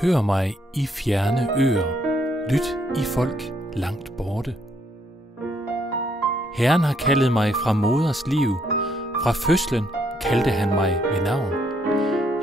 Hør mig i fjerne øer, lyt i folk langt borte. Herren har kaldet mig fra moders liv, fra fødslen kaldte han mig ved navn.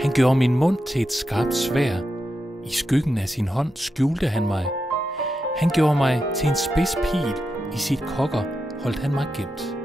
Han gjorde min mund til et skarpt svær, i skyggen af sin hånd skjulte han mig. Han gjorde mig til en spids pil, i sit kokker holdt han mig gemt.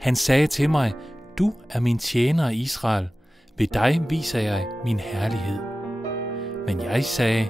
Han sagde til mig, du er min tjener Israel, ved dig viser jeg min herlighed. Men jeg sagde,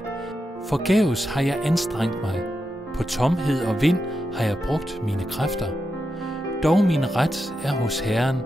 forgæves har jeg anstrengt mig, på tomhed og vind har jeg brugt mine kræfter. Dog min ret er hos Herren,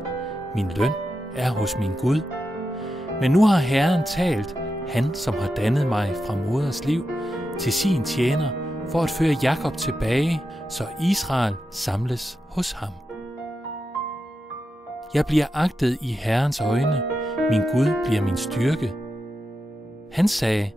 min løn er hos min Gud. Men nu har Herren talt, han som har dannet mig fra moders liv, til sin tjener, for at føre Jakob tilbage, så Israel samles hos ham. Jeg bliver agtet i Herrens øjne, min Gud bliver min styrke. Han sagde,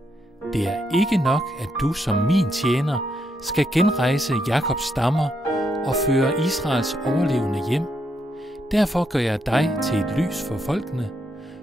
det er ikke nok, at du som min tjener skal genrejse Jakobs stammer og føre Israels overlevende hjem. Derfor gør jeg dig til et lys for folkene,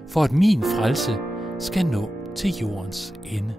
for at min frelse skal nå til jordens ende.